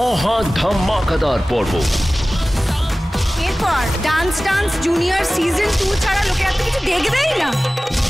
মহা ধামাকাদার পর্ব। এরপর dance dance junior season two ছাড়া লোকে এত কিছু দেখবেই না।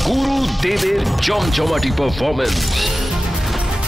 গুরু দেবের জমজমাটি পারফরমেন্স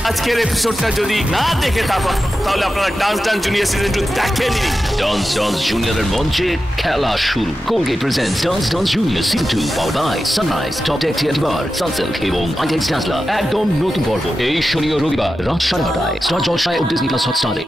আজকের এপিসোডটা যদি না দেখে তারপর তাহলে আপনারা dance dance junior season two দেখেনি ডান্স ডান্স জুনিয়রের মঞ্চে খেলা শুরু। Colgate presents dance dance junior season two power by Sunrise top tech theatre bar Sunsilk এবং আইটেক্স ডান্সলা একদম নতুন পর্ব। এই শনি ও রবিবার রাত সাড়ে নটায় স্টার জলসায় ও ডিজনি প্লাস হটস্টারে